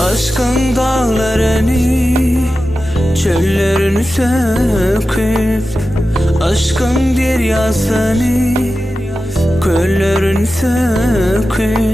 Aşkın dağlarını Çöllerini söküp Aşkın bir yazını Köllerini söküp.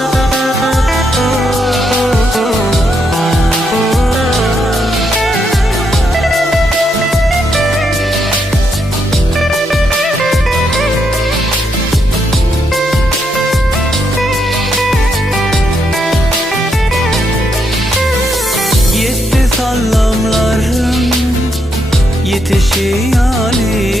ateşi yani.